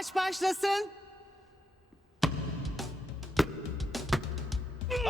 Maç başlasın.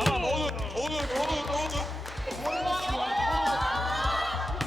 Tamam olur, olur, olur, olur.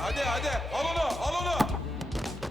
Hadi hadi, al onu, al onu.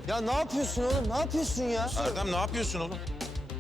Ya ne yapıyorsun oğlum? Ne yapıyorsun ya? Erdem ne yapıyorsun oğlum?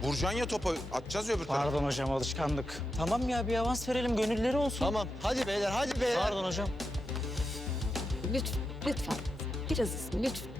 Vuracaksın ya topu, atacağız ya öbür tarafa. Pardon hocam alışkanlık. Tamam ya bir avans verelim gönülleri olsun. Tamam hadi beyler hadi beyler. Pardon hocam. Lütfen, lütfen. Biraz lütfen.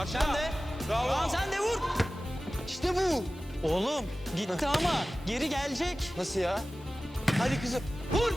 Karşına. Sen de. Bravo. Kaan sen de vur. İşte bu. Oğlum gitti ama geri gelecek. Nasıl ya? Hadi kızım. Vur.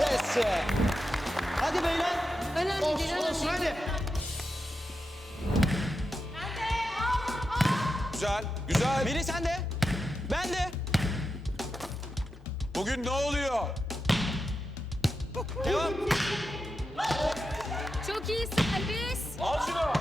Yes. Hadi beyler. Önemli değil, önemli değil. Güzel, güzel. Melih sen de. Ben de. Bugün ne oluyor? Devam. Çok iyi servis. Al şunu.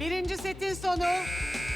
Birinci setin sonu.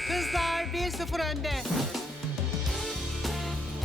Kızlar 1-0 önde.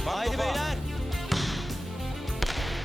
Bak Haydi topa. beyler.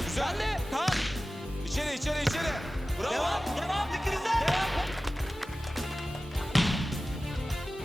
Güzel. Ben de. Kaan. İçeri, içeri, içeri. Bravo. Devam. Devam. Dikkat Devam.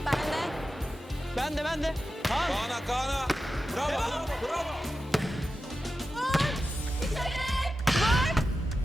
Ben de. Ben de ben de. Kaan. Kaan'a, Kaan'a. Bravo. Devam.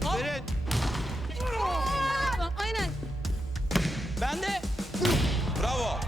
Bravo. Verin. Aynen. Ben de. Bravo.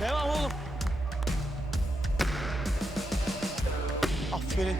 Devam oğlum. Aferin.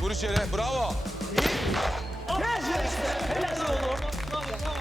Vur içeri. Bravo.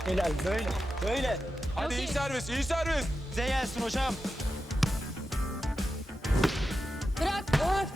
Helal böyle. Böyle. Hadi iyi servis, iyi servis. Bize gelsin hocam. Bırak, bırak.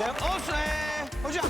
Devam olsun. Ee, hocam.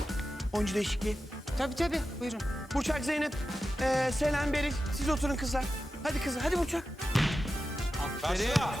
Oyuncu değişikliği. Tabii tabii. Buyurun. Burçak Zeynep. Ee, Selen Beril. Siz oturun kızlar. Hadi kızlar. Hadi Burçak. Karşına.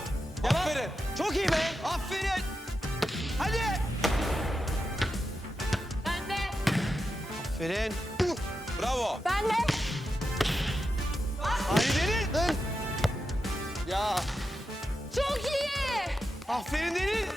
Aferin. Çok iyi be. Aferin. Hadi. Ben de. Aferin. Bravo. Ben de. Hadi Beril. Ya Çok iyi. Aferin Beril.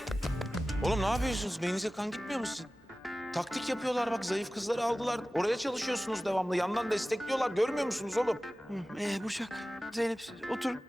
Oğlum ne yapıyorsunuz? Beyninize kan gitmiyor musun? Taktik yapıyorlar bak zayıf kızları aldılar. Oraya çalışıyorsunuz devamlı. Yandan destekliyorlar. Görmüyor musunuz oğlum? Ee, Burçak. Zeynep siz oturun.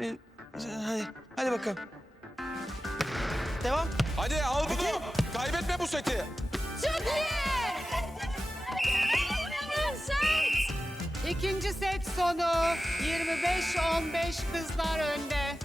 Beril. sen Hadi. Hadi bakalım. Devam. Hadi al bunu. Kaybetme bu seti. Çok iyi. İkinci set sonu. 25-15 kızlar önde.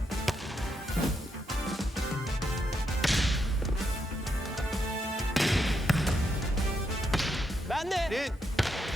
Ben de. Beril.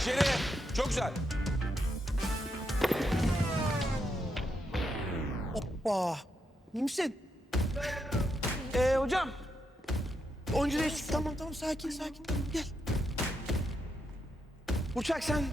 İçeri. Çok güzel. Hoppa. İyi misin? Ee, hocam. Oyuncu değişikliği. Tamam tamam sakin sakin. Tamam, gel. Burçak sen.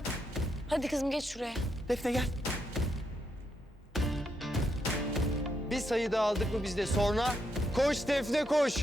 Hadi kızım geç şuraya. Defne gel. bir sayı daha aldık mı biz de sonra? Koş Defne koş.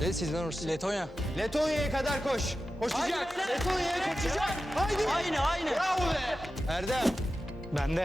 Ne sizden orası? Letonya. Letonya'ya kadar koş. Koşacak. Letonya'ya koşacak. Haydi. Aynı aynı. Bravo be. Erdem. Ben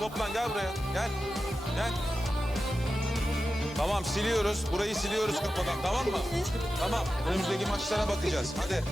toplan gel buraya. Gel. Gel. Tamam siliyoruz. Burayı siliyoruz kafadan tamam mı? Tamam. Önümüzdeki maçlara bakacağız. Hadi.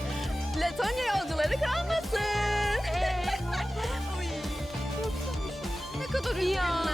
Letonya yolcuları kalmasın. ne kadar üzgünler.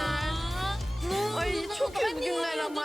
Ay çok üzgünler ama ya.